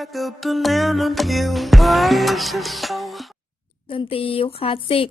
ดนตรียุคคลาสสิก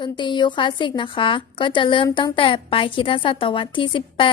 ดนตรียุคคลาสสิกนะคะ ก็จะเริ่มตั้งแต่ปลายคริสตศตวรรษที่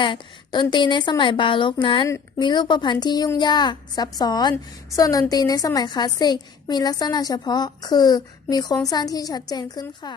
18 ดนตรีในสมัยบาโรกนั้น มีรูปประพันธ์ที่ยุ่งยาก ซับซ้อน ส่วนดนตรีในสมัยคลาสสิก มีลักษณะเฉพาะ คือมีโครงสร้างที่ชัดเจนขึ้นค่ะ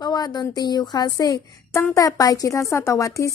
ประวัติดนตรียุคคลาสสิก ตั้งแต่ปลายคริสตศตวรรษที่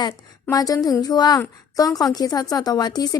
18 มาจนถึงช่วงต้นของคริสตศตวรรษที่ 19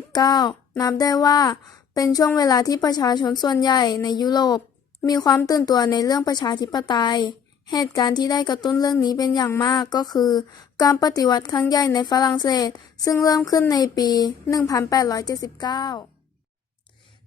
นับได้ว่าเป็นช่วงเวลาที่ประชาชนส่วนใหญ่ในยุโรป มีความตื่นตัวในเรื่องประชาธิปไตย เหตุการณ์ที่ได้กระตุ้นเรื่องนี้เป็นอย่างมากก็คือ การปฏิวัติครั้งใหญ่ในฝรั่งเศส ซึ่งเริ่มขึ้นในปี 1879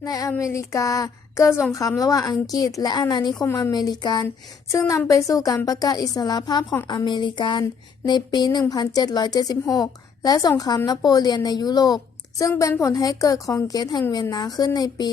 ในอเมริกาเกิดสงครามระหว่างอังกฤษ และอาณานิคมอเมริกัน ซึ่งนำไปสู่การประกาศอิสรภาพของอเมริกัน ในปี 1776 และสงครามนโปเลียนในยุโรป ซึ่งเป็นผลให้เกิดคองเกสแห่งเวียนนาขึ้นในปี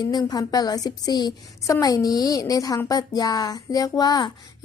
1814 สมัยนี้ในทางปรัชญาเรียกว่า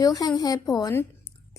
ยุคแห่งเหตุผล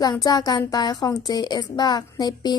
หลังจากการตายของ J.S. บาร์กในปี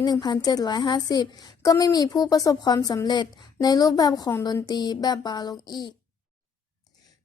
1750 ก็ไม่มีผู้ประสบความสำเร็จในรูปแบบของดนตรีแบบบาโรกอีก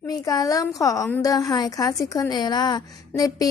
มีการเริ่มของ The High Classical Era ในปี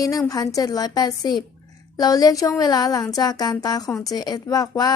1780 เราเรียกช่วงเวลาหลังจากการตายของ J.S. บาร์กว่า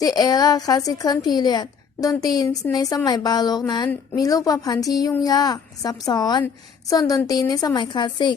The Era Classical Period ดนตรีในสมัยบาโรกนั้น มีรูปประพันธ์ที่ยุ่งยาก ซับซ้อน ส่วนดนตรีในสมัยคลาสสิก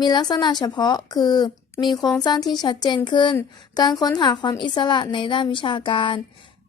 มีลักษณะเฉพาะคือ มีโครงสร้างที่ชัดเจนขึ้น การค้นหาความอิสระในด้านวิชาการ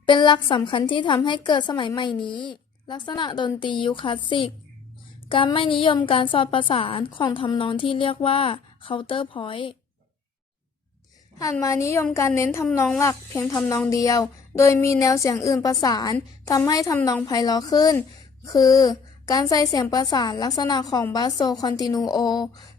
เป็นหลักสำคัญที่ทำให้เกิดสมัยใหม่นี้ ลักษณะดนตรียุคคลาสสิก การไม่นิยมการสอดประสานของทำนองที่เรียกว่า counterpoint หันมานิยมการเน้นทำนองหลักเพียงทำนองเดียว โดยมีแนวเสียงอื่นประสานทำให้ทำนองไพเราะขึ้น คือการใส่เสียงประสานลักษณะของบาโซคอนตินูโอ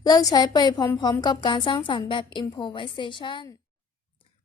เลิกใช้ไปพร้อมๆ กับการสร้างสรรค์แบบ improvisation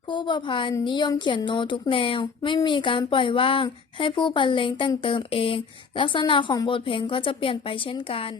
ผู้ประพันธ์นิยมเขียนโน้ตทุกแนว ไม่มีการปล่อยว่าง ให้ผู้บรรเลงแต่งเติมเอง ลักษณะของบทเพลงก็จะเปลี่ยนไปเช่นกัน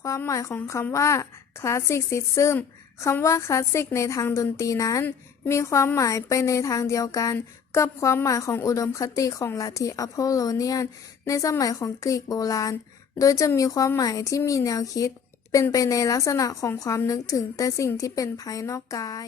ความหมายของคำว่า classicism คำว่าคลาสสิกในทางดนตรีนั้น มีความหมายไปในทางเดียวกัน กับความหมายของอุดมคติของลัทธิอโพโลเนียน ในสมัยของกรีกโบราณ โดยจะมีความหมายที่มีแนวคิด เป็นไปในลักษณะของความนึกถึงแต่สิ่งที่เป็นภายนอกกาย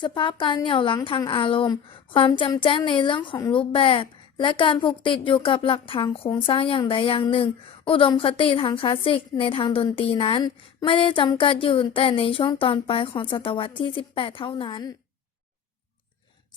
สภาพการเหนี่ยวลังทางอารมณ์ ความจำแจ้งในเรื่องของรูปแบบ และการผูกติดอยู่กับหลักทางโครงสร้างอย่างใดอย่างหนึ่ง อุดมคติทางคลาสสิกในทางดนตรีนั้น ไม่ได้จำกัดอยู่แต่ในช่วงตอนปลายของศตวรรษที่ 18 เท่านั้น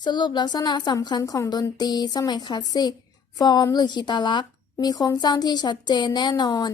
สรุปลักษณะสำคัญของดนตรีสมัยคลาสสิก ฟอร์มหรือคีตาลักษ์มีโครงสร้างที่ชัดเจนแน่นอน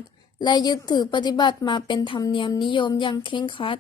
และยึดถือปฏิบัติมาเป็นธรรมเนียมนิยมอย่างเคร่งครัด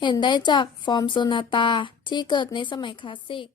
เห็นได้จากฟอร์มโซนาตาที่เกิดในสมัยคลาสสิก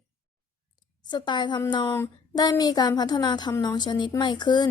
สไตล์ทำนอง ได้มีการพัฒนาทำนองชนิดใหม่ขึ้น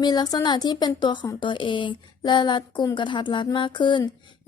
มีลักษณะที่เป็นตัวของตัวเอง และรัดกลุ่มกระทัดรัดมากขึ้น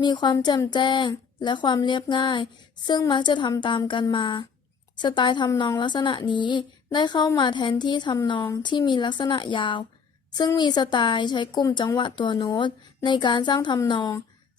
มีความแจ่มแจ้ง และความเรียบง่าย ซึ่งมักจะทำตามกันมา สไตล์ทำนองลักษณะนี้ได้เข้ามาแทนที่ทำนองที่มีลักษณะยาว ซึ่งมีสไตล์ใช้กลุ่มจังหวะตัวโน้ต ในการสร้างทำนอง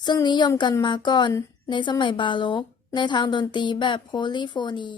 ซึ่งนิยมกันมาก่อนในสมัยบาโรกในทางดนตรีแบบโพลีโฟนี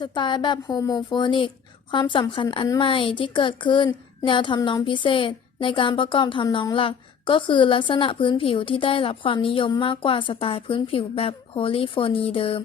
สไตล์แบบโฮโมโฟนิก ความสำคัญอันใหม่ที่เกิดขึ้น แนวทำนองพิเศษ ในการประกอบทำนองหลัก ก็คือลักษณะพื้นผิวที่ได้รับความนิยมมากกว่าสไตล์พื้นผิวแบบโพลีโฟนีเดิม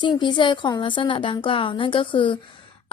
สิ่งพิเศษของลักษณะดังกล่าว นั่นก็คือ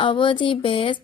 Alberti bass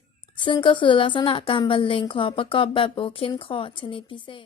ซึ่งก็คือลักษณะการบรรเลงคลอประกอบแบบ broken chord ชนิดพิเศษ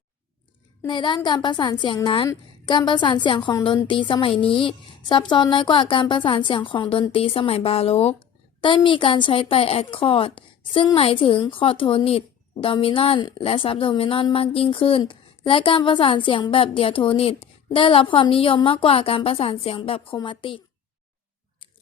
ในด้านการประสานเสียงนั้น การประสานเสียงของดนตรีสมัยนี้ ซับซ้อนน้อยกว่าการประสานเสียงของดนตรีสมัยบาโรก ได้มีการใช้ไตแอดคอร์ด ซึ่งหมายถึงคอร์ดโทนิตโดมินอนและซับโดมินอนมากยิ่งขึ้น และการประสานเสียงแบบเดียโทนิตได้รับความนิยมมากกว่าการประสานเสียงแบบโครมาติก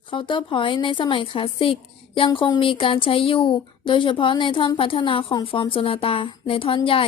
เคาน์เตอร์พอยต์ในสมัยคลาสสิก ยังคงมีการใช้อยู่ โดยเฉพาะในท่อนพัฒนาของฟอร์มโซนาตา ในท่อนใหญ่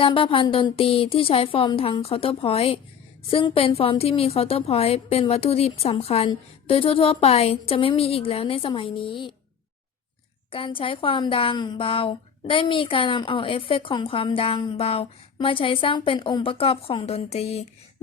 การประพันธ์ดนตรีที่ใช้ฟอร์มทางเคาน์เตอร์พอยต์ ซึ่งเป็นฟอร์มที่มีเคาน์เตอร์พอยต์เป็นวัตถุดิบสำคัญ โดยทั่ว ๆ ไปจะไม่มีอีกแล้วในสมัยนี้ การใช้ความดังเบา ได้มีการนำเอาเอฟเฟกต์ของความดังเบา มาใช้สร้างเป็นองค์ประกอบของดนตรี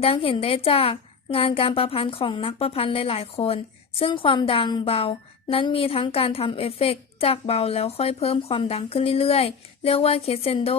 ดังเห็นได้จากงานการประพันธ์ของนักประพันธ์หลายๆคน ซึ่งความดังเบา นั้นมีทั้งการทำเอฟเฟกต์จากเบาแล้วค่อยเพิ่มความดังขึ้นเรื่อยๆ เรียกว่าเคสเซนโด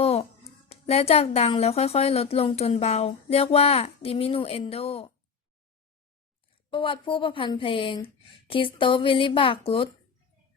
และจากดังแล้วค่อยๆ ลดลงจนเบา เรียกว่าดิมินูเอนโดประวัติผู้ประพันธ์เพลง คริสโตวิลิบาร์กรุต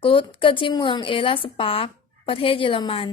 กรุตเกิดที่เมืองเอลาสปาร์กประเทศเยอรมัน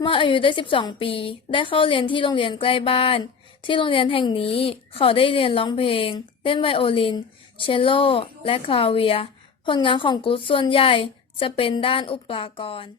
เมื่ออายุได้ 12 ปี ได้เข้าเรียนที่โรงเรียนใกล้บ้าน ที่โรงเรียนแห่งนี้เขาได้เรียนร้องเพลง เล่นไวโอลิน เชลโล และคลาเวีย ผลงานของกรุตส่วนใหญ่จะเป็นด้านอุปกรณ์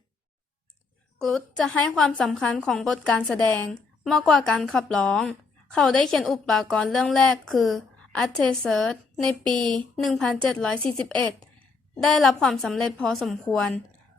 กรุตจะให้ความสำคัญของบทการแสดงมากกว่าการขับร้อง เขาได้เขียนอุปกรณ์เรื่องแรกคือ a r t e s e r ในปี 1741 ได้รับความสำเร็จพอสมควร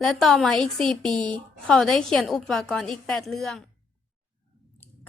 และต่อมาอีก 4 ปี เขาได้เขียนอุปกรณ์อีก 8 เรื่อง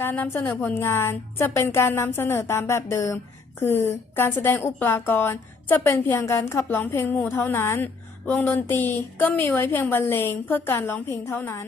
การนำเสนอผลงานจะเป็นการนำเสนอตามแบบเดิม คือการแสดงอุปกรณ์จะเป็นเพียงการขับร้องเพลงหมู่เท่านั้น วงดนตรีก็มีไว้เพียงบรรเลงเพื่อการร้องเพลงเท่านั้น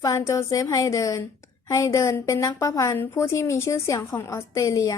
ฟานโจเซฟไฮเดินไฮเดินเป็นนักประพันธ์ผู้ที่มีชื่อเสียงของออสเตรเลีย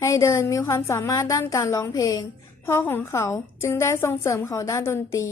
ไฮเดินมีความสามารถด้านการร้องเพลง พ่อของเขาจึงได้ส่งเสริมเขาด้านดนตรี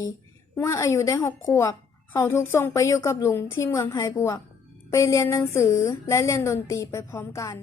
เมื่ออายุได้หกขวบ เขาถูกส่งไปอยู่กับลุงที่เมืองไฮบวก ไปเรียนหนังสือและเรียนดนตรีไปพร้อมกัน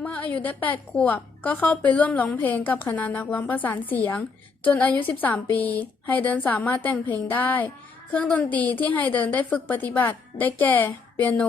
เมื่ออายุได้ 8 ขวบ ก็เข้าไปร่วมร้องเพลงกับคณะนักร้องประสานเสียง จนอายุ 13 ปี ไฮเดินสามารถแต่งเพลงได้ เครื่องดนตรีที่ไฮเดินได้ฝึกปฏิบัติ ได้แก่ เปียโน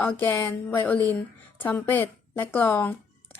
ออร์แกน ไวโอลินทรัมเป็ต และกลอง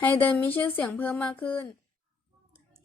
ไฮเดินมีชื่อเสียงเพิ่มมากขึ้น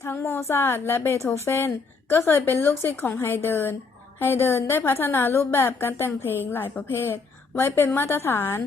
ทั้งโมซาร์ทและเบโธเฟนก็เคยเป็นลูกศิษย์ของไฮเดินไฮเดินได้พัฒนารูปแบบการแต่งเพลงหลายประเภท ไว้เป็นมาตรฐาน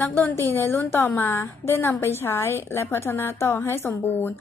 นักดนตรีในรุ่นต่อมาได้นำไปใช้และพัฒนาต่อให้สมบูรณ์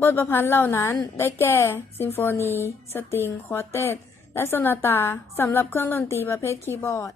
บทประพันธ์เหล่านั้นได้แก่ ซิมโฟนี สตริง ควอเตต และโซนาตาสำหรับเครื่องดนตรีประเภทคีย์บอร์ด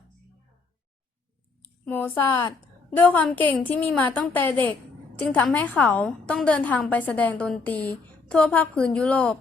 โมซาร์ทด้วยความเก่งที่มีมาตั้งแต่เด็ก จึงทำให้เขาต้องเดินทางไปแสดงดนตรี ทั่วภาคพื้นยุโรป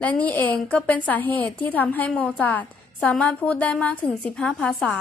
และนี่เองก็เป็นสาเหตุที่ทำให้โมซาร์ทสามารถพูดได้มากถึง 15 ภาษา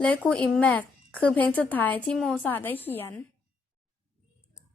แลคูอิมแมก คือเพลงสุดท้ายที่โมซาได้เขียน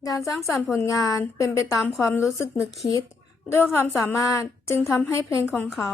การสร้างสรรค์ผลงานเป็นไปตามความรู้สึกนึกคิด ด้วยความสามารถจึงทำให้เพลงของเขา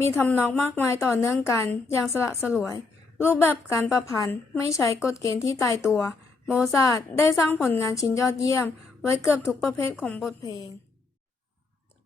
มีทำนองมากมายต่อเนื่องกันอย่างสละสลวย รูปแบบการประพันธ์ไม่ใช้กฎเกณฑ์ที่ตายตัว โมซาได้สร้างผลงานชิ้นยอดเยี่ยม ไว้เกือบทุกประเภทของบทเพลง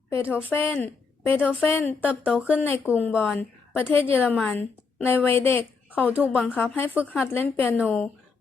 เบโธเฟน เบโธเฟนเติบโตขึ้นในกรุงบอนประเทศเยอรมัน ในวัยเด็ก เขาถูกบังคับให้ฝึกหัดเล่นเปียโน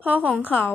พ่อของเขา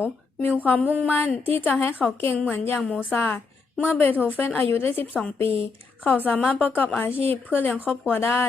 มีความมุ่งมั่นที่จะให้เขาเก่งเหมือนอย่างโมซาร์เมื่อเบโธเฟนอายุได้ 12 ปี เขาสามารถประกอบอาชีพเพื่อเลี้ยงครอบครัวได้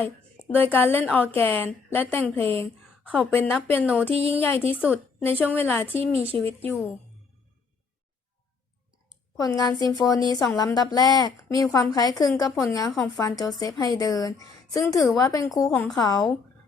โดยการเล่นออร์แกนและแต่งเพลง เขาเป็นนักเปียโนที่ยิ่งใหญ่ที่สุดในช่วงเวลาที่มีชีวิตอยู่ ผลงานซิมโฟนีสองลำดับแรก มีความคล้ายคลึงกับผลงานของฟานโจเซฟไฮเดินซึ่งถือว่าเป็นครูของเขา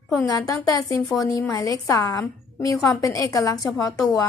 ผลงานตั้งแต่ซิมโฟนีหมายเลขสามมีความเป็นเอกลักษณ์เฉพาะตัว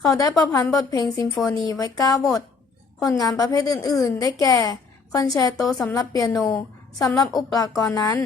เขาได้ประพันธ์บทเพลงซิมโฟนีไว้ 9 บท ผลงานประเภทอื่น ๆ ได้แก่คอนแชร์โตสำหรับเปียโนสำหรับอุปกรณ์นั้น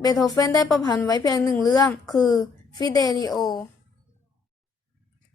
เบโธเฟนได้ประพันธ์ไว้เพียงหนึ่งเรื่อง คือฟิเดริโอ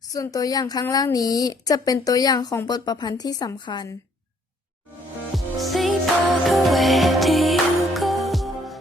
ส่วนตัวอย่างข้างล่างนี้จะเป็นตัวอย่างของบทประพันธ์ที่สำคัญ Sleep away